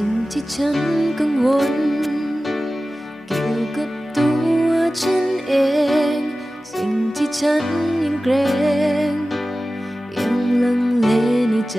สิ่งที่ฉันกังวล เกี่ยวกับตัวฉันเอง สิ่งที่ฉันยังเกรง ยังลังเลในใจ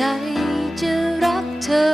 ใจจะรักเธอ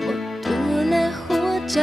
หมดตัวและหัวใจ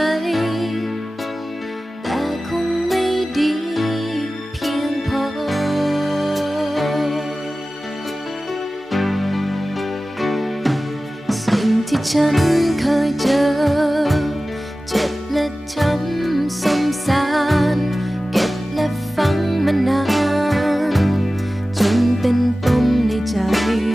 แต่คงไม่ดีเพียงพอ สิ่งที่ฉันเคย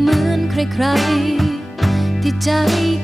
เหมือนใครๆ ที่ใจ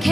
แค่